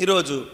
ఈరోజు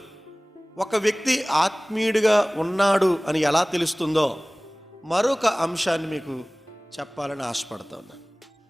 ఒక వ్యక్తి ఆత్మీయుడిగా ఉన్నాడు అని ఎలా తెలుస్తుందో మరొక అంశాన్ని మీకు చెప్పాలని ఆశపడతా ఉన్నాను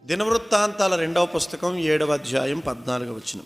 దినవృత్తాంతాల రెండవ పుస్తకం ఏడవ అధ్యాయం పద్నాలుగు వచ్చిన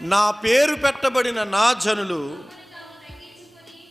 నా పేరు పెట్టబడిన నా జనులు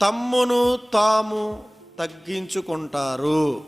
తమ్మును తాము తగ్గించుకుంటారు.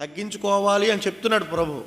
తగ్గించుకోవాలి అని చెప్తున్నాడు ప్రభు.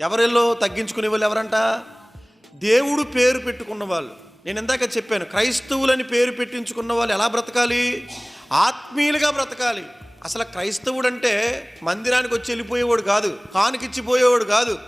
ఎవరిలో తగ్గించుకునే వాళ్ళు ఎవరంట? దేవుడు పేరు పెట్టుకున్న వాళ్ళు. నేను ఇందాక చెప్పాను క్రైస్తవులని పేరు పెట్టించుకున్న వాళ్ళు ఎలా బ్రతకాలి? ఆత్మీయులుగా బ్రతకాలి. అసలు క్రైస్తవుడు అంటే మందిరానికి వచ్చి వెళ్ళిపోయేవాడు కాదు కానుకిచ్చిపోయేవాడు కాదు.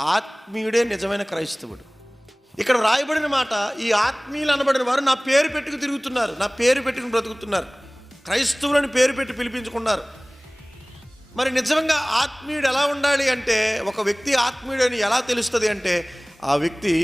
ఆత్మీయుడే నిజమైన క్రైస్తవుడు. ఇక్కడ రాయబడిన మాట ఈ ఆత్మీయులు అనబడిన వారు నా పేరు పెట్టుకు తిరుగుతున్నారు నా పేరు పెట్టుకుని బ్రతుకుతున్నారు. క్రైస్తవులని పేరు పెట్టి పిలిపించుకున్నారు. మరి నిజంగా ఆత్మీయుడు ఎలా ఉండాలి అంటే ఒక వ్యక్తి ఆత్మీయుడు అని ఎలా తెలుస్తుంది అంటే ఆ వ్యక్తి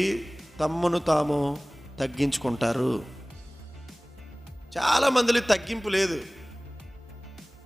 తమ్మును తాము తగ్గించుకుంటారు. చాలా మందిలో తగ్గింపు లేదు.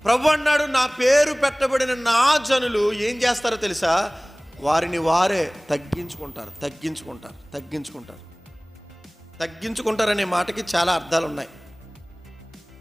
ప్రభు అన్నాడు నా పేరు పెట్టబడిన నా జనులు ఏం చేస్తారో తెలుసా? వారిని వారే తగ్గించుకుంటారు తగ్గించుకుంటారు తగ్గించుకుంటారు. తగ్గించుకుంటారనే మాటకి చాలా అర్థాలు ఉన్నాయి.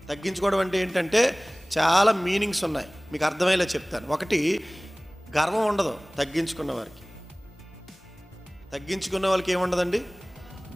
తగ్గించుకోవడం అంటే ఏంటంటే చాలా మీనింగ్స్ ఉన్నాయి. మీకు అర్థమయ్యేలా చెప్తాను. ఒకటి గర్వం ఉండదు తగ్గించుకున్న వారికి. తగ్గించుకున్న వాళ్ళకి ఏముండదండి?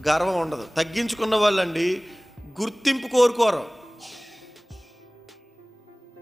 గర్వం ఉండదు. తగ్గించుకున్న వాళ్ళండి గుర్తింపు కోరుకోరు.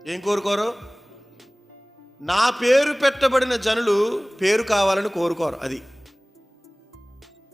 ఏం కోరుకోరు? నా పేరు పెట్టబడిన జనులు పేరు కావాలని కోరుకోరు అది.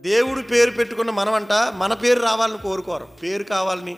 దేవుడు పేరు పెట్టుకున్న మనమంట మన పేరు రావాలని కోరుకోరు. పేరు కావాలని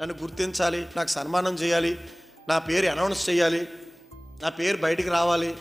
నన్ను గుర్తించాలి నాకు సన్మానం చేయాలి నా పేరు అనౌన్స్ చేయాలి నా పేరు బయటికి రావాలి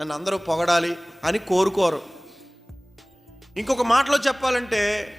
నన్ను అందరూ పొగడాలి అని కోరుకోరు. ఇంకొక మాటలో చెప్పాలంటే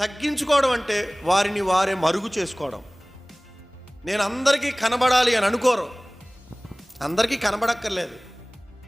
తగ్గించుకోవడం అంటే వారిని వారే మరుగు చేసుకోవడం. నేను అందరికీ కనబడాలి అని అనుకోరు. అందరికీ కనబడక్కర్లేదు.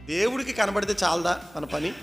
దేవుడికి కనబడితే చాలదా మన పని?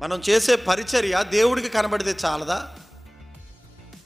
మనం చేసే పరిచర్య దేవుడికి కనబడితే చాలదా?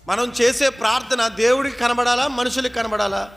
మనం చేసే ప్రార్థన దేవుడికి కనబడాలా? మనుషులకి కనబడాలా?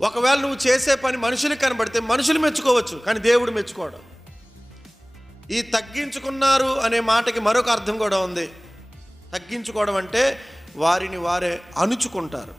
ఒకవేళ నువ్వు చేసే పని మనుషులకి కనబడితే మనుషులు మెచ్చుకోవచ్చు కానీ దేవుడు మెచ్చుకోవడం ఈ తగ్గించుకున్నారు అనే మాటకి మరొక అర్థం కూడా ఉంది. తగ్గించుకోవడం అంటే వారిని వారే అణుచుకుంటారు.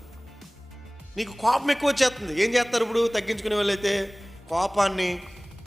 నీకు కోపం ఎక్కువ వచ్చేస్తుంది. ఏం చేస్తారు ఇప్పుడు? తగ్గించుకునే వాళ్ళైతే కోపాన్ని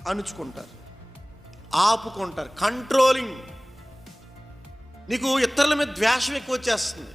అణుచుకుంటారు. ఆపుకుంటారు. కంట్రోలింగ్. నీకు ఇతరుల మీద ద్వేషం ఎక్కువ వచ్చేస్తుంది.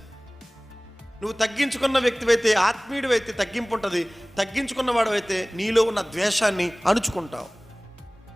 నువ్వు తగ్గించుకున్న వ్యక్తివైతే ఆత్మీయుడివైతే తగ్గింపు ఉంటుంది. తగ్గించుకున్న వాడవైతే నీలో ఉన్న ద్వేషాన్ని అణుచుకుంటావు.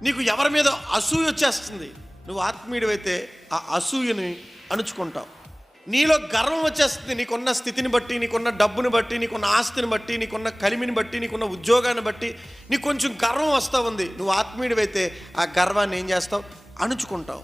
నీకు ఎవరి మీద అసూయ వచ్చేస్తుంది? నువ్వు ఆత్మీయుడివైతే ఆ అసూయని అణుచుకుంటావు. నీలో గర్వం వచ్చేస్తుంది. నీకున్న స్థితిని బట్టి నీకున్న డబ్బుని బట్టి నీకున్న ఆస్తిని బట్టి నీకున్న కలిమిని బట్టి నీకున్న ఉద్యోగాన్ని బట్టి నీకు కొంచెం గర్వం వస్తూ ఉంది. నువ్వు ఆత్మీయుడివైతే ఆ గర్వాన్ని ఏం చేస్తావు? అణుచుకుంటావు.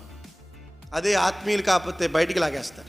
అదే ఆత్మీయులు కాకపోతే బయటికి లాగేస్తారు.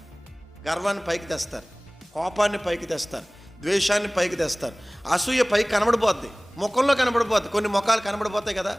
గర్వాన్ని పైకి తెస్తారు. కోపాన్ని పైకి తెస్తారు. ద్వేషాన్ని పైకి తెస్తారు. అసూయ పైకి కనబడిపోద్ది. ముఖంలో కనబడిపోద్ది. కొన్ని ముఖాలు కనబడిపోతాయి కదా.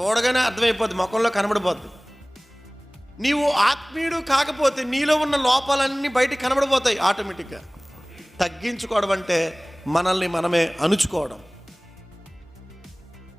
చూడగానే అర్థమైపోద్ది. ముఖంలో కనబడిపోద్ది. నీవు ఆత్మీయుడు కాకపోతే నీలో ఉన్న లోపాలన్నీ బయట కనబడిపోతాయి ఆటోమేటిక్గా. తగ్గించుకోవడం అంటే మనల్ని మనమే అణుచుకోవడం.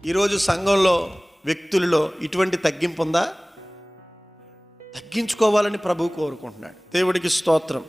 ఈరోజు సంఘంలో వ్యక్తులలో ఇటువంటి తగ్గింపు ఉందా? తగ్గించుకోవాలని ప్రభువు కోరుకుంటున్నాడు. దేవుడికి స్తోత్రం.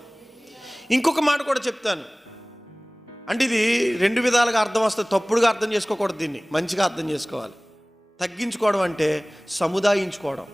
ఇంకొక మాట కూడా చెప్తాను. అంటే ఇది రెండు విధాలుగా అర్థం వస్తుంది తప్పుడుగా అర్థం చేసుకోకూడదు దీన్ని. మంచిగా అర్థం చేసుకోవాలి. తగ్గించుకోవడం అంటే సముదాయించుకోవడం.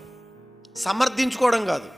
సమర్థించుకోవడం కాదు.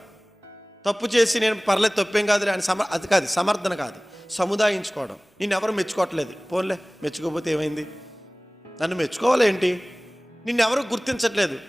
తప్పు చేసి నేను పర్లేదు తప్పేం కాదు అని సమ అది కాదు సమర్థన కాదు. సముదాయించుకోవడం. నేను ఎవరు మెచ్చుకోవట్లేదు. పోన్లే మెచ్చుకోకపోతే ఏమైంది? నన్ను మెచ్చుకోవాలి ఏంటి? నిన్ను ఎవరు గుర్తించట్లేదు.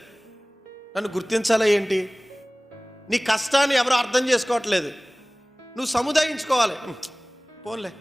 నన్ను గుర్తించాలా ఏంటి? నీ కష్టాన్ని ఎవరు అర్థం చేసుకోవట్లేదు. నువ్వు సముదాయించుకోవాలి. పోన్లే.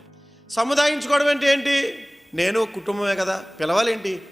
సముదాయించుకోవడం అంటే ఏంటి? నేను కుటుంబమే కదా పిలవాలేంటి?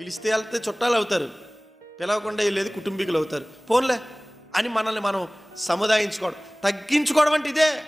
పిలిస్తే వెళ్తే చుట్టాలు అవుతారు. పిలవకుండా వెళ్ళేది కుటుంబీకులు అవుతారు. పోన్లే అని మనల్ని మనం సముదాయించుకోవడం. తగ్గించుకోవడం అంటే ఇదే.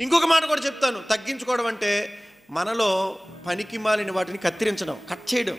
ఇంకొక మాట కూడా చెప్తాను. తగ్గించుకోవడం అంటే మనలో పనికి మాలిన వాటిని కత్తిరించడం కట్ చేయడం.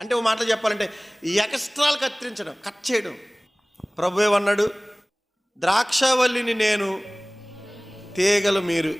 అంటే ఓ మాటలో చెప్పాలంటే ఎక్స్ట్రాలు కత్తిరించడం కట్ చేయడం. ప్రభు ఏమన్నాడు? ద్రాక్షవల్లిని నేను తీగలు మీరు.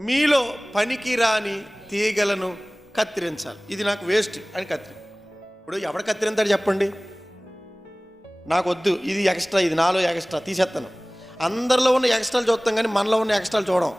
మీలో పనికి రాని తీగలను కత్తిరించాలి. ఇది నాకు వేస్ట్ అని కత్తిరి ఇప్పుడు ఎవడ కత్తిరింతాడు చెప్పండి? నాకు వద్దు ఇది ఎక్స్ట్రా ఇది నాలో ఎక్స్ట్రా. తీసేస్తాను అందరిలో ఉన్న ఎక్స్ట్రాలు చూస్తాం కానీ మనలో ఉన్న ఎక్స్ట్రాలు చూడం.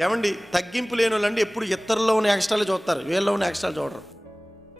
ఏమండి? తగ్గింపు లేని వాళ్ళండి ఎప్పుడు ఇతరుల్లో ఉన్న ఎక్స్ట్రాలు చూస్తారు. వీళ్ళలో ఉన్న ఎక్స్ట్రాలు చూడరు.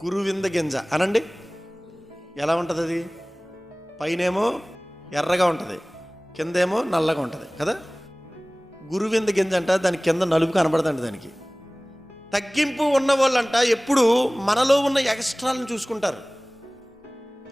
గురువింద గింజ. అనండి? ఎలా ఉంటుంది అది పైనేమో ఎర్రగా ఉంటుంది. కిందేమో నల్లగా ఉంటుంది. కదా? గురువింద గింజ అంట దాని కింద నలుపు కనబడదండి దానికి. తగ్గింపు ఉన్నవాళ్ళంట ఎప్పుడు మనలో ఉన్న ఎక్స్ట్రాలను చూసుకుంటారు.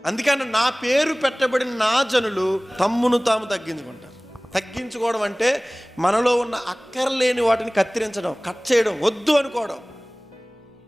అందుకని నా పేరు పెట్టబడిన నా జనులు తమ్మును తాము తగ్గించుకుంటారు. తగ్గించుకోవడం అంటే మనలో ఉన్న అక్కర్లేని వాటిని కత్తిరించడం కట్ చేయడం వద్దు అనుకోవడం.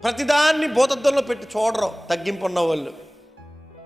ప్రతిదాన్ని భూతద్దంలో పెట్టి చూడరు తగ్గింపు ఉన్న వాళ్ళు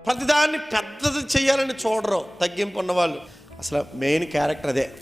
ప్రతిదాన్ని పెద్దది చేయాలని చూడరు తగ్గింపు ఉన్నవాళ్ళు. అసలు మెయిన్ క్యారెక్టర్ అదే.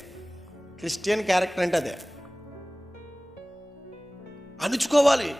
క్రిస్టియన్ క్యారెక్టర్ అంటే అదే. అణుచుకోవాలి.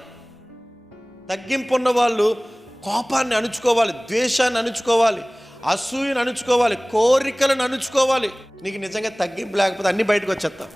తగ్గింపు ఉన్న వాళ్ళు కోపాన్ని అణుచుకోవాలి ద్వేషాన్ని అణుచుకోవాలి అసూయను అణుచుకోవాలి కోరికలను అణుచుకోవాలి. నీకు నిజంగా తగ్గింపు లేకపోతే అన్నీ బయటకు వచ్చేస్తాం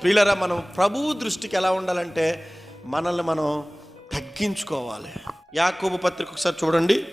ప్రియులరా మనం ప్రభువు దృష్టికి ఎలా ఉండాలంటే మనల్ని మనం తగ్గించుకోవాలి. యాకోబు పత్రిక ఒకసారి చూడండి.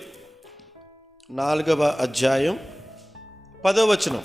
నాలుగవ అధ్యాయం పదో వచనం.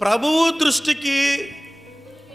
ప్రభువు దృష్టికి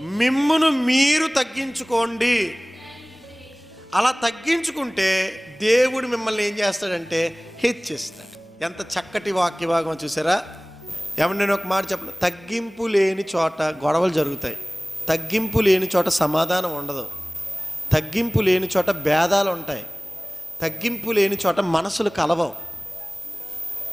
మిమ్మును మీరు తగ్గించుకోండి. అలా తగ్గించుకుంటే దేవుడు మిమ్మల్ని ఏం చేస్తాడంటే హెచ్చిస్తాడు ఎంత చక్కటి వాక్య భాగం చూసారా? ఏమన్నా నేను ఒక మాట చెప్పను? తగ్గింపు లేని చోట గొడవలు జరుగుతాయి. తగ్గింపు లేని చోట సమాధానం ఉండదు. తగ్గింపు లేని చోట భేదాలు ఉంటాయి. తగ్గింపు లేని చోట మనసులు కలవవు.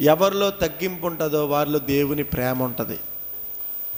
ఎవరిలో తగ్గింపు ఉంటుందో వారిలో దేవుని ప్రేమ ఉంటుంది.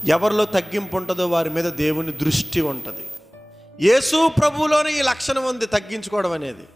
ఎవరిలో తగ్గింపు ఉంటుందో వారి మీద దేవుని దృష్టి ఉంటుంది. యేసు ప్రభువులోనే ఈ లక్షణం ఉంది తగ్గించుకోవడం అనేది.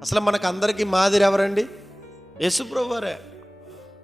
అసలు మనకు అందరికీ మాదిరి ఎవరండి? యేసు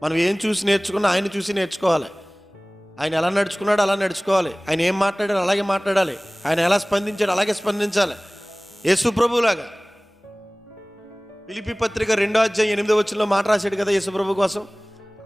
మనం ఏం చూసి నేర్చుకున్నా ఆయన చూసి నేర్చుకోవాలి. ఆయన ఎలా నడుచుకున్నాడో అలా నడుచుకోవాలి. ఆయన ఏం మాట్లాడాడు అలాగే మాట్లాడాలి. ఆయన ఎలా స్పందించాడు అలాగే స్పందించాలి. యేసు ప్రభువులాగా పిలిపి పత్రిక రెండో అధ్యాయం ఎనిమిదో వచనంలో మాట రాశాడు కదా యేసుప్రభు కోసం?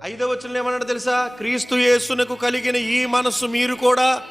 ఐదో వచనంలో ఏమన్నాడు తెలుసా? క్రీస్తు యేసునకు కలిగిన ఈ మనస్సు మీరు కూడా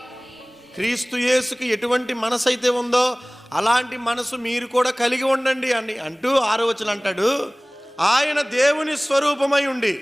క్రీస్తు యేసుకి ఎటువంటి మనసు అయితే ఉందో అలాంటి మనసు మీరు కూడా కలిగి ఉండండి అని అంటూ ఆరో వచనం అంటాడు. ఆయన దేవుని స్వరూపమై ఉండి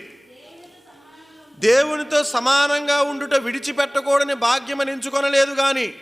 దేవునితో సమానంగా ఉండుట విడిచిపెట్టకూడని భాగ్యమని ఎంచుకొనలేదు కానీ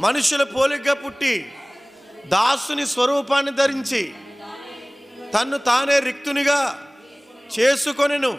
మనుషుల పోలిగ్గా పుట్టి దాసుని స్వరూపాన్ని ధరించి తన్ను తానే రిక్తునిగా చేసుకొనిను.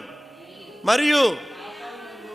మరియు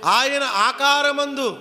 ఆయన ఆకారమందు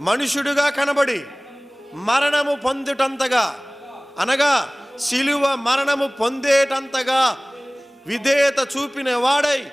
మనుషుడుగా కనబడి మరణము పొందుటంతగా అనగా శిలువ మరణము పొందేటంతగా విధేయత చూపిన వాడై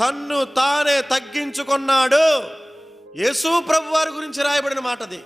తన్ను తానే తగ్గించుకున్నాడు. యేసు ప్రభు వారి గురించి రాయబడిన మాటది.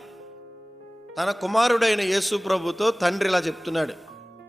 తన కుమారుడైన యేసు ప్రభుతో తండ్రి ఇలా చెప్తున్నాడు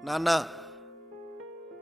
నాన్న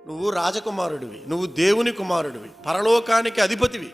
నువ్వు రాజకుమారుడివి నువ్వు దేవుని కుమారుడివి పరలోకానికి అధిపతివి.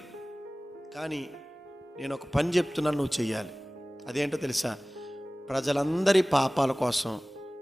కానీ నేను ఒక పని చెప్తున్నాను నువ్వు చెయ్యాలి. అదేంటో తెలుసా? ప్రజలందరి పాపాల కోసం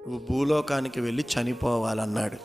నువ్వు భూలోకానికి వెళ్ళి చనిపోవాలన్నాడు.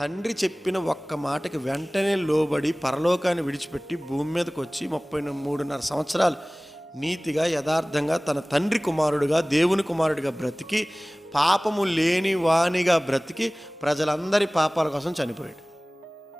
తండ్రి చెప్పిన ఒక్క మాటకి వెంటనే లోబడి పరలోకాన్ని విడిచిపెట్టి భూమి మీదకి వచ్చి ముప్పై మూడున్నర సంవత్సరాలు నీతిగా యథార్థంగా తన తండ్రి కుమారుడుగా దేవుని కుమారుడిగా బ్రతికి పాపము లేని వానిగా బ్రతికి ప్రజలందరి పాపాల కోసం చనిపోయాడు.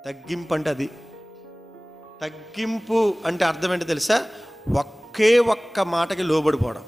తగ్గింపు అంటే అది. తగ్గింపు అంటే అర్థం ఏంటో తెలుసా? ఒకే ఒక్క మాటకి లోబడిపోవడం.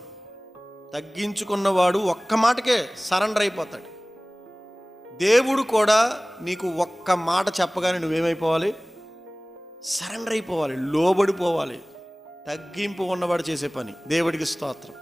తగ్గించుకున్నవాడు ఒక్క మాటకే సరెండర్ అయిపోతాడు. దేవుడు కూడా నీకు ఒక్క మాట చెప్పగానే నువ్వేమైపోవాలి? సరెండర్ అయిపోవాలి లోబడిపోవాలి. తగ్గింపు ఉన్నవాడు చేసే పని. దేవుడికి స్తోత్రం.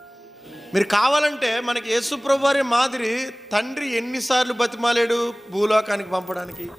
మీరు కావాలంటే మనకి యేసుప్రభు వారి మాదిరి తండ్రి ఎన్నిసార్లు బతిమాలేడు భూలోకానికి పంపడానికి?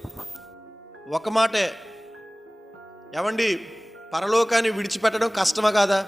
ఒక మాటే. ఏమండి? పరలోకాన్ని విడిచిపెట్టడం కష్టమా కాదా?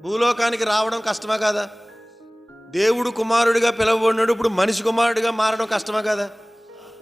భూలోకానికి రావడం కష్టమా కాదా? దేవుడు కుమారుడిగా పిలవబడినాడు ఇప్పుడు మనిషి కుమారుడిగా మారడం కష్టమా కదా?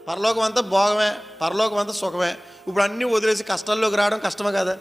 పరలోకం అంతా భోగమే పరలోకం అంతా సుఖమే. ఇప్పుడు అన్నీ వదిలేసి కష్టాల్లోకి రావడం కష్టమా కదా?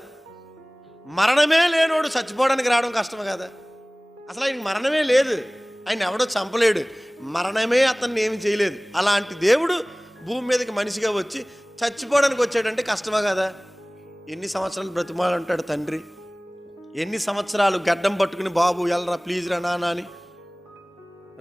మరణమే లేనోడు చచ్చిపోవడానికి రావడం కష్టమే కదా? అసలు ఆయన మరణమే లేదు. ఆయన ఎవడో చంపలేడు. మరణమే అతన్ని ఏమి చేయలేదు. అలాంటి దేవుడు భూమి మీదకి మనిషిగా వచ్చి చచ్చిపోవడానికి వచ్చాడంటే కష్టమా కదా. ఎన్ని సంవత్సరాలు బ్రతిమాలంటాడు తండ్రి? ఎన్ని సంవత్సరాలు గడ్డం పట్టుకుని బాబు ఎల్రా ప్లీజ్ రా నానా అని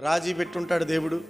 రాజీ పెట్టుంటాడు దేవుడు.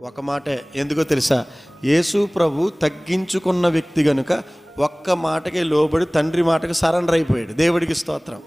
ఒక మాటే ఎందుకో తెలుసా? యేసు ప్రభు తగ్గించుకున్న వ్యక్తి గనుక ఒక్క మాటకే లోబడి తండ్రి మాటకు సరెండర్ అయిపోయాడు. దేవుడికి స్తోత్రం.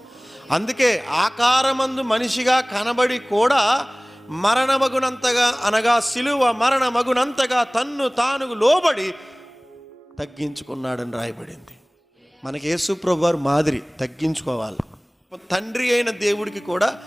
అందుకే ఆకారమందు మనిషిగా కనబడి కూడా మరణమగునంతగా అనగా సిలువ మరణమగునంతగా తన్ను తాను లోబడి తగ్గించుకున్నాడని రాయబడింది. మనకి యేసుప్రభు వారు మాదిరి తగ్గించుకోవాలి. తండ్రి అయిన దేవుడికి కూడా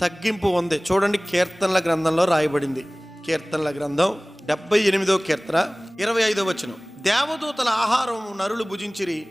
తగ్గింపు ఉంది. చూడండి కీర్తనల గ్రంథంలో రాయబడింది. కీర్తనల గ్రంథం డెబ్బై ఎనిమిదో కీర్తన ఇరవై ఐదో వచనం. దేవదూతల ఆహారం నరులు భుజించిరి.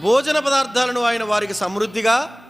భోజన పదార్థాలను ఆయన వారికి సమృద్ధిగా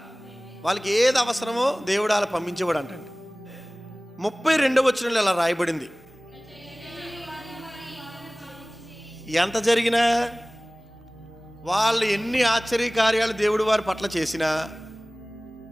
వాళ్ళకి ఏది అవసరమో దేవుడు అలా పంపించేవాడు అంటండి. ముప్పై రెండవ వచనంలో ఇలా రాయబడింది. ఎంత జరిగినా వాళ్ళు ఎన్ని ఆశ్చర్య కార్యాలు దేవుడు వారి పట్ల చేసినా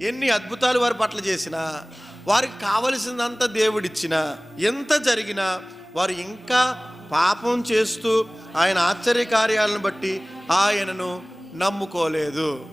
ఎన్ని అద్భుతాలు వారి పట్ల చేసినా వారికి కావలసిందంతా దేవుడిచ్చిన ఎంత జరిగినా వారు ఇంకా పాపం చేస్తూ ఆయన ఆశ్చర్య కార్యాలను బట్టి ఆయనను నమ్ముకోలేదు.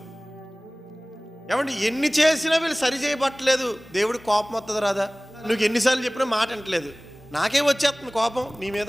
ఏమంటే ఎన్ని చేసినా వీళ్ళు సరి చేయబట్టలేదు. దేవుడు కోపం వస్తుంది రాదా? నువ్వు ఎన్నిసార్లు చెప్పినా మాట అంటలేదు నాకే వచ్చేస్తుంది కోపం నీ మీద.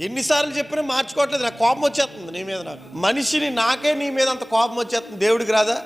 ఎన్నిసార్లు చెప్పినా మార్చుకోవట్లేదు. నాకు కోపం వచ్చేస్తుంది నీ మీద నాకు. మనిషిని నాకే నీ మీద అంత కోపం వచ్చేస్తుంది. దేవుడికి రాదా?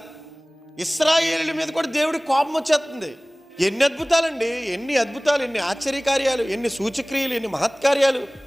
ఇస్రాయేలీల మీద కూడా దేవుడికి కోపం వచ్చేస్తుంది. ఎన్ని అద్భుతాలండి ఎన్ని అద్భుతాలు ఎన్ని ఆశ్చర్యకార్యాలు ఎన్ని సూచక్రియలు ఎన్ని మహత్కార్యాలు.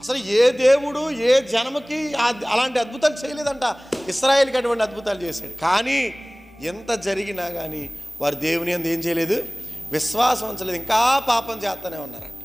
అసలు ఏ దేవుడు ఏ జనముకి అలాంటి అద్భుతాలు చేయలేదంట. ఇస్రాయేల్కి అటువంటి అద్భుతాలు చేశాడు. కానీ ఎంత జరిగినా కానీ వారు దేవుని అందు ఏం చేయలేదు? విశ్వాసం ఉంచలేదు. ఇంకా పాపం చేస్తూనే ఉన్నారంట.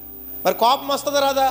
మరి కోపం వస్తుందా రాదా?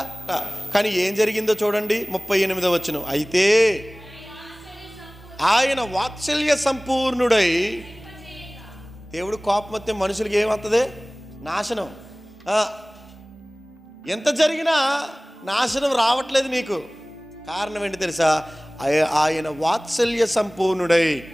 కానీ ఏం జరిగిందో చూడండి. ముప్పై ఎనిమిదో వచ్చిన అయితే ఆయన వాత్సల్య సంపూర్ణుడై దేవుడు కోపం వస్తే మనుషులకి ఏమవుతుంది? నాశనం. ఎంత జరిగినా నాశనం రావట్లేదు నీకు. కారణం ఏంటి తెలుసా? ఆయ- ఆయన వాత్సల్య సంపూర్ణుడై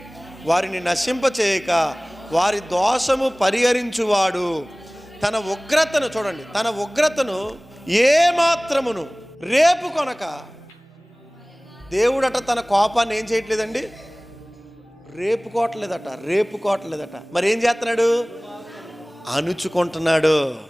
వారిని నశింపచేయక వారి దోషము పరిహరించువాడు. తన ఉగ్రతను చూడండి తన ఉగ్రతను ఏమాత్రమును రేపు కొనక దేవుడట తన కోపాన్ని ఏం చేయట్లేదండి? రేపుకోవట్లేదట రేపుకోవట్లేదట మరి ఏం చేస్తున్నాడు? అణుచుకుంటున్నాడు.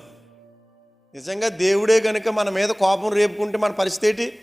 నిజంగా దేవుడే కనుక మన మీద కోపం రేపుకుంటే మన పరిస్థితి ఏంటి?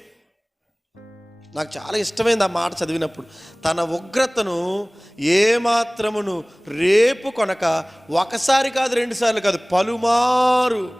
నాకు చాలా ఇష్టమైంది ఆ మాట చదివినప్పుడు. తన ఉగ్రతను ఏమాత్రమును రేపు కొనక ఒకసారి కాదు రెండుసార్లు కాదు పలుమారు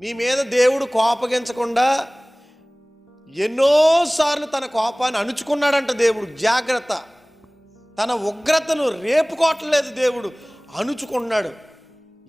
నీ మీద దేవుడు కోపగించకుండా ఎన్నోసార్లు తన కోపాన్ని అణుచుకున్నాడంట దేవుడు. జాగ్రత్త. తన ఉగ్రతను రేపుకోవట్లేదు దేవుడు. అణుచుకున్నాడు.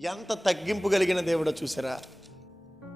ఎంత తగ్గింపు కలిగిన దేవుడో చూసారా?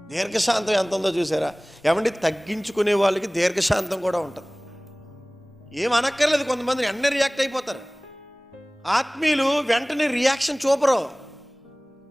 దీర్ఘశాంతం ఎంత ఉందో చూసారా? ఏమండి తగ్గించుకునే వాళ్ళకి దీర్ఘశాంతం కూడా ఉంటుంది. ఏం అనక్కర్లేదు కొంతమంది వెంటనే రియాక్ట్ అయిపోతారు. ఆత్మీయులు వెంటనే రియాక్షన్ చూపరు.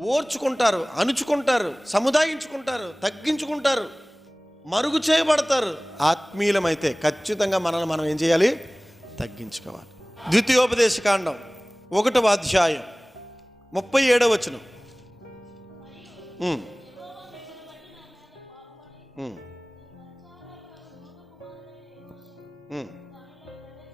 ఓర్చుకుంటారు అణుచుకుంటారు సముదాయించుకుంటారు తగ్గించుకుంటారు మరుగు చేయబడతారు. ఆత్మీయులమైతే ఖచ్చితంగా మనల్ని మనం ఏం చేయాలి? తగ్గించుకోవాలి. ద్వితీయోపదేశ కాండం ఒకటవ అధ్యాయం ముప్పై ఏడవ వచనం.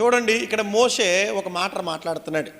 చూడండి ఇక్కడ మోషే ఒక మాట మాట్లాడుతున్నాడు.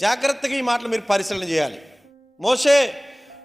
జాగ్రత్తగా ఈ మాటలు మీరు పరిశీలన చేయాలి. మోషే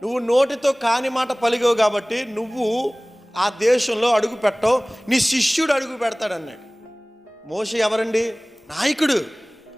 నువ్వు నోటితో కాని మాట పలిగవు కాబట్టి నువ్వు ఆ దేశంలో అడుగు పెట్టవు నీ శిష్యుడు అడుగు పెడతాడు అన్నాడు ఎవరండి? నాయకుడు.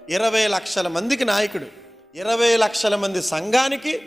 ఇరవై లక్షల మందికి నాయకుడు. ఇరవై లక్షల మంది సంఘానికి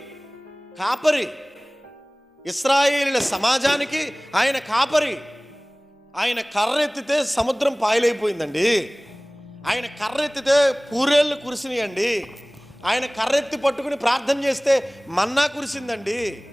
కాపరి ఇస్రాయేలీల సమాజానికి ఆయన కాపరి. ఆయన కర్రెత్తితే సముద్రం పాయలైపోయిందండి. ఆయన కర్రెత్తితే పూరేళ్ళు కురిసినాయండి. ఆయన కర్రెత్తి పట్టుకుని ప్రార్థన చేస్తే మన్నా కురిసిందండి.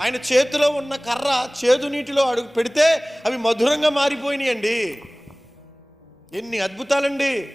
ఆయన చేతిలో ఉన్న కర్ర చేదు నీటిలో అడుగు పెడితే అవి మధురంగా మారిపోయినాయండి. ఎన్ని అద్భుతాలండి.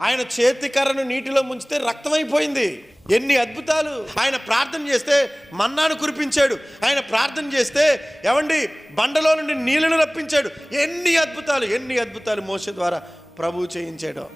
ఆయన చేతి కర్రను నీటిలో ముంచితే రక్తమైపోయింది. ఎన్ని అద్భుతాలు. ఆయన ప్రార్థన చేస్తే మన్నాను కురిపించాడు. ఆయన ప్రార్థన చేస్తే ఏమండి బండలో నుండి నీళ్ళను రప్పించాడు. ఎన్ని అద్భుతాలు ఎన్ని అద్భుతాలు మోస ద్వారా ప్రభు చేయించాడు.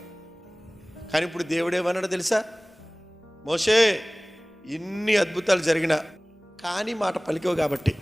కానీ ఇప్పుడు దేవుడేమన్నాడు తెలుసా? మోషే ఇన్ని అద్భుతాలు జరిగినా కానీ మాట పలికావు కాబట్టి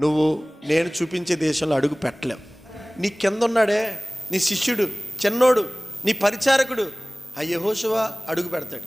నువ్వు నేను చూపించే దేశంలో అడుగు పెట్టలేవు. నీ కింద ఉన్నాడే నీ శిష్యుడు చిన్నోడు నీ పరిచారకుడు. ఆ యహోశువ అడుగు పెడతాడు.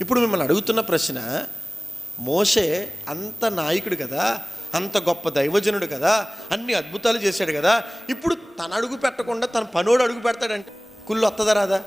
ఇప్పుడు మిమ్మల్ని అడుగుతున్న ప్రశ్న మోషే అంత నాయకుడు కదా అంత గొప్ప దైవజనుడు కదా అన్ని అద్భుతాలు చేశాడు కదా ఇప్పుడు తన అడుగు పెట్టకుండా తన పనోడు అడుగు పెడతాడంటే కుళ్ళు వస్తుందా రాదా?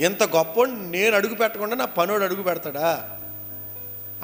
ఎంత గొప్ప నేను అడుగు పెట్టకుండా నా పనోడు అడుగు పెడతాడా?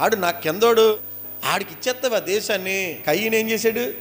ఆడు నా కిందోడు ఆడికి ఇచ్చేస్తావా దేశాన్ని? కయ్యనేం చేశాడు?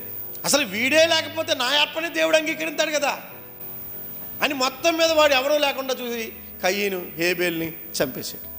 అసలు వీడే లేకపోతే నా అప్పని దేవుడు అంగీకరించాడు కదా. అని మొత్తం మీద వాడు ఎవరూ లేకుండా చూసి కయ్యను హేబేల్ని చంపేశాడు.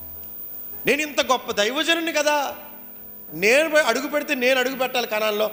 నేను ఇంత గొప్ప దైవజనుని కదా. నేను అడుగు పెడితే నేను అడుగు పెట్టాలి కణాల్లో.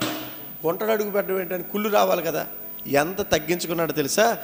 గుంటడు అడుగు పెట్టడం ఏంటని కుళ్ళు రావాలి కదా. ఎంత తగ్గించుకున్నాడో తెలుసా?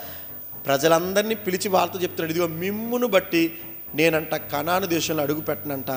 ప్రజలందరినీ పిలిచి వాళ్ళతో చెప్తున్నాడు. ఇదిగో మిమ్మును బట్టి నేనంట కణాను దేశంలో అడుగు పెట్టనంట.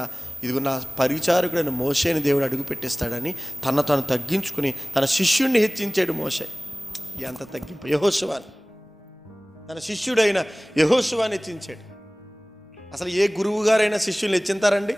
ఇదిగో నా పరిచారకుడైన మోసేని దేవుడు అడుగు పెట్టేస్తాడని తన తను తగ్గించుకుని తన శిష్యుణ్ణి హెచ్చించాడు మోసే ఎంత తగ్గింపు? యహోశవాన్ని తన శిష్యుడైన యహోశివాని హెచ్చించాడు అసలు ఏ గురువు గారైనా శిష్యుల్ని హెచ్చింతారండి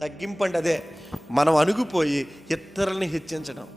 తగ్గింపండి అదే. మనం అణుగుపోయి ఇతరులని హెచ్చించడం.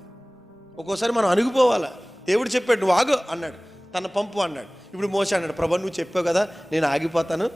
ఒక్కోసారి మనం అణుగుపోవాలా? దేవుడు చెప్పాడు నువ్వు ఆగు అన్నాడు. తన పంపు అన్నాడు. ఇప్పుడు మోస అన్నాడు ప్రభా నువ్వు చెప్పావు కదా నేను ఆగిపోతాను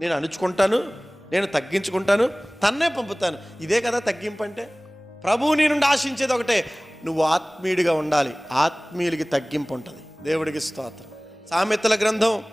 నేను అణుచుకుంటాను నేను తగ్గించుకుంటాను తన్నే పంపుతాను. ఇదే కదా తగ్గింపు అంటే ప్రభువు నీ నుండి ఆశించేది ఒకటే నువ్వు ఆత్మీయుడిగా ఉండాలి. ఆత్మీయులకి తగ్గింపు ఉంటుంది. దేవుడికి స్తోత్రం. సామెతల గ్రంథం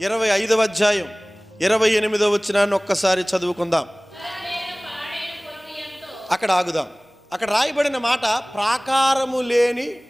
ఇరవై ఐదవ అధ్యాయం ఇరవై ఎనిమిదో వచ్చినాన్ని ఒక్కసారి చదువుకుందాం. అక్కడ ఆగుదాం. అక్కడ రాయబడిన మాట ప్రాకారము లేని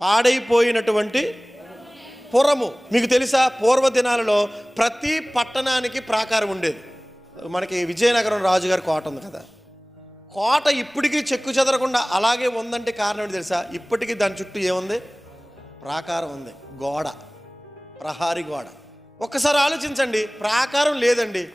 పాడైపోయినటువంటి పురము. మీకు తెలుసా? పూర్వ దినాలలో ప్రతి పట్టణానికి ప్రాకారం ఉండేది. మనకి విజయనగరం రాజుగారి కోట ఉంది కదా. కోట ఇప్పటికీ చెక్కు చెదరకుండా అలాగే ఉందంటే కారణం ఏంటి తెలుసా? ఇప్పటికీ దాని చుట్టూ ఏముంది? ప్రాకారం ఉంది. గోడ. ప్రహారి గోడ. ఒక్కసారి ఆలోచించండి ప్రాకారం లేదండి.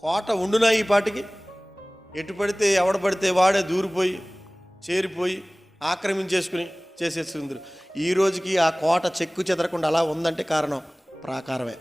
కోట ఉండునా ఈ పాటికి? ఎటు పడితే ఎవడ పడితే వాడే దూరిపోయి చేరిపోయి ఆక్రమించేసుకుని చేసేసుకుందరు. ఈ రోజుకి ఆ కోట చెక్కు చెదరకుండా అలా ఉందంటే కారణం ప్రాకారమే.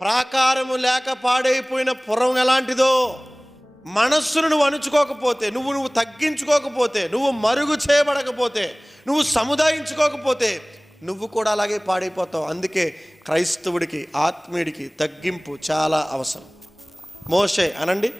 ప్రాకారము లేక పాడైపోయిన పురం ఎలాంటిదో? మనస్సును నువ్వు అణుచుకోకపోతే నువ్వు నువ్వు తగ్గించుకోకపోతే నువ్వు మరుగు చేయబడకపోతే నువ్వు సముదాయించుకోకపోతే నువ్వు కూడా అలాగే పాడైపోతావు. అందుకే క్రైస్తవుడికి ఆత్మీయుడికి తగ్గింపు చాలా అవసరం. మోషే అనండి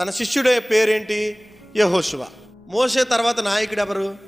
తన శిష్యుడే పేరేంటి? యహోశివ మోషే తర్వాత నాయకుడు ఎవరు?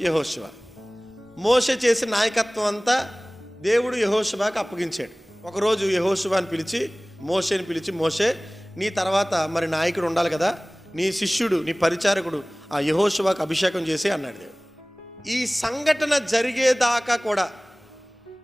యహోశివ మోషే చేసిన నాయకత్వం అంతా దేవుడు యహోశివాకి అప్పగించాడు. ఒకరోజు యహోశివాని పిలిచి మోషేని పిలిచి మోషే నీ తర్వాత మరి నాయకుడు ఉండాలి కదా నీ శిష్యుడు నీ పరిచారకుడు ఆ యహోశివాకి అభిషేకం చేసి అన్నాడు దేవుడు. ఈ సంఘటన జరిగేదాకా కూడా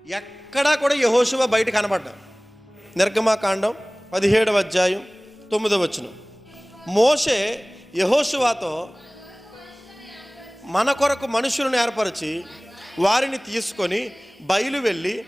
ఎక్కడా కూడా యహోశివ బయట కనబడ్డా. నిర్గమాకాండం పదిహేడవ అధ్యాయం తొమ్మిదవ వచనం. మోషే యహోశివాతో మన కొరకు మనుషులను ఏర్పరిచి వారిని తీసుకొని బయలు వెళ్ళి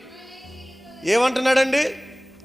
ఏమంటున్నాడండి?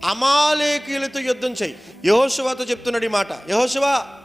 అమాలేకీలతో యుద్ధం చేయి. యహోశువాతో చెప్తున్నాడు ఈ మాట. యహోశివా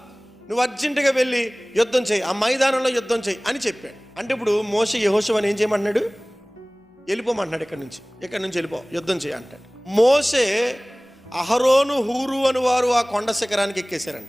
నువ్వు అర్జెంటుగా వెళ్ళి యుద్ధం చేయి ఆ మైదానంలో యుద్ధం చేయి అని చెప్పాడు. అంటే ఇప్పుడు మోస యహోశవని ఏం చేయమంటున్నాడు? వెళ్ళిపోమంటున్నాడు ఇక్కడ నుంచి. ఇక్కడ నుంచి వెళ్ళిపో యుద్ధం చేయి అంటాడు. మోసే అహరోను హూరు అని వారు ఆ కొండ శిఖరానికి ఎక్కేశారంట.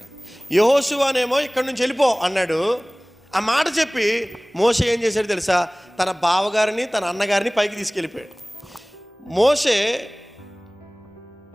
యహోశివానేమో ఇక్కడ నుంచి వెళ్ళిపో అన్నాడు. ఆ మాట చెప్పి మోసే ఏం చేశాడు తెలుసా? తన బావగారిని తన అన్నగారిని పైకి తీసుకెళ్ళిపోయాడు. మోసే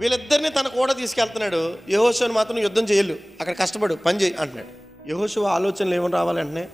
వీళ్ళిద్దరిని తన కూడా తీసుకెళ్తున్నాడు. యహోశివని మాత్రం యుద్ధం చేయలు అక్కడ కష్టపడు పని చేయి అంటున్నాడు. యహోశివ ఆలోచనలు ఏమని రావాలి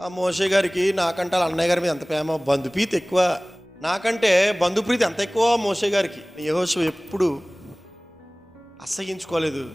ఆ మోషే గారికి నాకంటే అన్నయ్య గారి మీద ఎంత ప్రేమ బంధుప్రీతి ఎక్కువ. నాకంటే బంధుప్రీతి ఎంత ఎక్కువ మోషే గారికి. యహోశివ ఎప్పుడు అసహించుకోలేదు.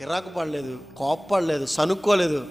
చిరాకు పడలేదు కోప్పడలేదు సనుక్కోలేదు.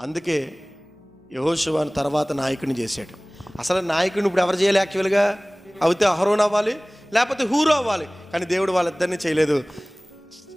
అందుకే యహోశివాని తర్వాత నాయకుని చేశాడు. అసలు నాయకుని ఇప్పుడు ఎవరు చేయాలి యాక్చువల్గా అయితే అహరోన్ అవ్వాలి లేకపోతే హూరో అవ్వాలి. కానీ దేవుడు వాళ్ళిద్దరినీ చేయలేదు.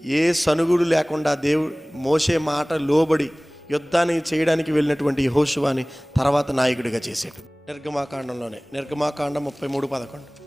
ఏ సనుగుడు లేకుండా దేవుడు మోసే మాట లోబడి యుద్ధాన్ని చేయడానికి వెళ్ళినటువంటి యహోశివాని తర్వాత నాయకుడిగా చేశాడు. నిర్గమాకాండంలోనే. నిర్గమాకాండం ముప్పై మూడు పదకొండు.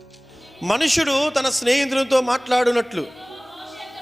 మనుషుడు తన స్నేహితులతో మాట్లాడునట్లు.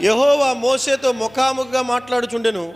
యహోవా మోసేతో ముఖాముఖిగా మాట్లాడుచుండెను.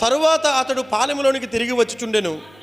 తరువాత అతడు పాలెములోనికి తిరిగి వచ్చుచుండెను.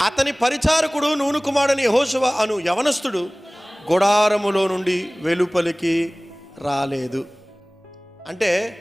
అతని పరిచారకుడు నూను కుమారుని యహోశవ అను యవనస్తుడు గుడారములో నుండి వెలుపలికి రాలేదు. అంటే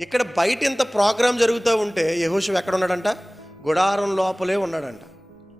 ఇక్కడ బయట ఇంత ప్రోగ్రాం జరుగుతూ ఉంటే యహోశివ ఎక్కడ ఉన్నాడంట? గుడారం లోపలే ఉన్నాడంట.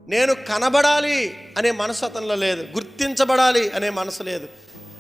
నేను కనబడాలి అనే మనసు అతనిలో లేదు. గుర్తించబడాలి అనే మనసు లేదు.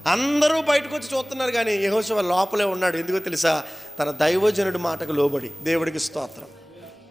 అందరూ బయటకు వచ్చి చూస్తున్నారు కానీ యహోశవ లోపలే ఉన్నాడు. ఎందుకో తెలుసా? తన దైవజనుడి మాటకు లోబడి దేవుడికి స్తోత్రం.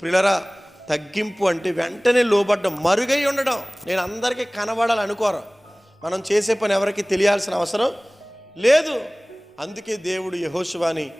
ప్రిలరా తగ్గింపు అంటే వెంటనే లోబడ్డం మరుగై ఉండడం. నేను అందరికీ కనబడాలనుకోరు. మనం చేసే పని ఎవరికి తెలియాల్సిన అవసరం లేదు. అందుకే దేవుడు యహోశివాని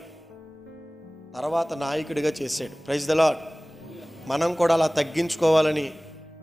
తర్వాత నాయకుడిగా చేశాడు. ప్రైజ్ ద లాడ్ మనం కూడా అలా తగ్గించుకోవాలని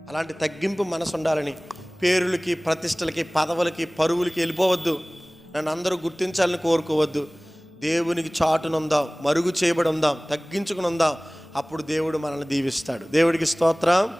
అలాంటి తగ్గింపు మనసు ఉండాలని పేరులకి ప్రతిష్టలకి పదవులకి పరువులకి వెళ్ళిపోవద్దు. నన్ను అందరూ గుర్తించాలని కోరుకోవద్దు. దేవునికి చాటునుందాం మరుగు చేయబడి ఉందాం తగ్గించుకుని ఉందాం. అప్పుడు దేవుడు మనల్ని దీవిస్తాడు. దేవుడికి స్తోత్రం.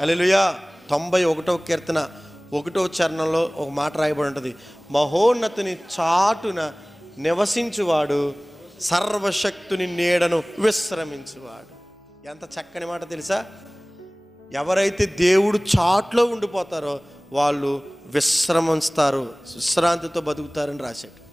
అలెలుయా తొంభై ఒకటో కీర్తన. ఒకటో చరణంలో ఒక మాట రాయబడి ఉంటుంది. మహోన్నతుని చాటున నివసించువాడు సర్వశక్తుని నీడను విశ్రమించువాడు. ఎంత చక్కని మాట తెలుసా? ఎవరైతే దేవుడు చాట్లో ఉండిపోతారో వాళ్ళు విశ్రమిస్తారు విశ్రాంతితో బతుకుతారని రాశాడు.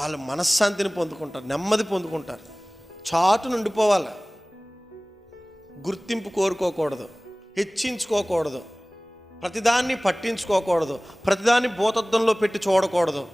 వాళ్ళు మనశ్శాంతిని పొందుకుంటారు నెమ్మది పొందుకుంటారు. చాటు నుండిపోవాలి గుర్తింపు కోరుకోకూడదు హెచ్చించుకోకూడదు ప్రతిదాన్ని పట్టించుకోకూడదు ప్రతిదాన్ని భూతత్వంలో పెట్టి చూడకూడదు.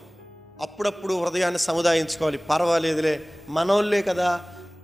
అప్పుడప్పుడు హృదయాన్ని సముదాయించుకోవాలి. పర్వాలేదులే మనోళ్ళే కదా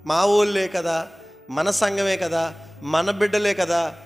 మా ఊళ్ళే కదా మన సంఘమే కదా మన బిడ్డలే కదా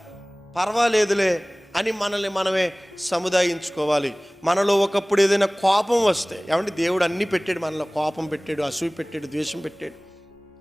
పర్వాలేదులే అని మనల్ని మనమే సముదాయించుకోవాలి. మనలో ఒకప్పుడు ఏదైనా కోపం వస్తే ఏమంటే దేవుడు అన్నీ పెట్టాడు మనలో కోపం పెట్టాడు అసూయ పెట్టాడు ద్వేషం పెట్టాడు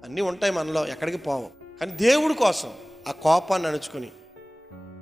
అన్నీ ఉంటాయి మనలో ఎక్కడికి పోవు. కానీ దేవుడి కోసం ఆ కోపాన్ని అణుచుకుని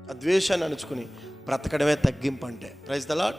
ఆ ద్వేషాన్ని అణుచుకుని బ్రతకడమే తగ్గింపు అంటే. ప్రైజ్ ద లాడ్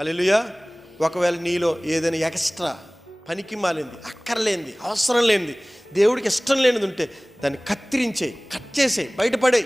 హలెలుయా ఒకవేళ నీలో ఏదైనా ఎక్స్ట్రా పనికి మాలింది అక్కర్లేంది అవసరం లేనిది దేవుడికి ఇష్టం లేనిది ఉంటే దాన్ని కత్తిరించే కట్ చేసే బయటపడే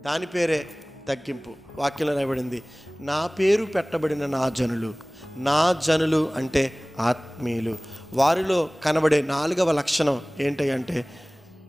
దాని పేరే తగ్గింపు. వాక్యంలో రాయబడింది నా పేరు పెట్టబడిన నా జనులు నా జనులు అంటే ఆత్మీయులు. వారిలో కనబడే నాలుగవ లక్షణం ఏంటి అంటే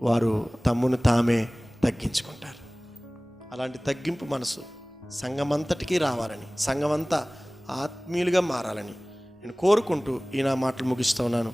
వారు తమ్మును తామే తగ్గించుకుంటారు. అలాంటి తగ్గింపు మనసు సంఘమంతటికీ రావాలని సంఘమంతా ఆత్మీయులుగా మారాలని నేను కోరుకుంటూ ఈ నా మాటలు ముగిస్తూ ఉన్నాను.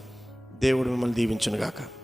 దేవుడు మిమ్మల్ని దీవించునుగాక.